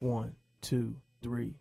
One, two, three.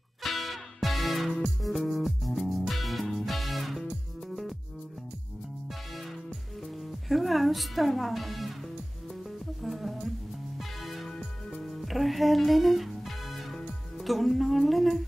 Hyvä ystävä on ähm, rehellinen, tunnollinen,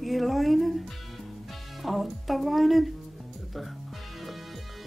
iloinen, auttavainen, että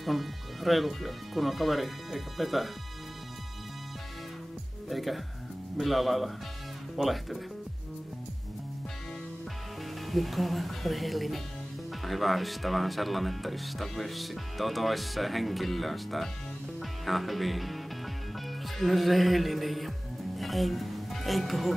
on reilu ja kunnon kaveri eikä petä eikä millään lailla valehtele. mukava, rehellinen. Hyvä ystävä on sellainen, että ystävyys sitten toiseen henkilöön sitä ihan hyvin. Sellainen rehellinen ja Ja ei, ei puhu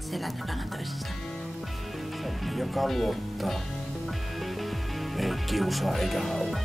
selän takana toisesta. Semmoinen, joka luottaa. Ei kiusaa eikä haua.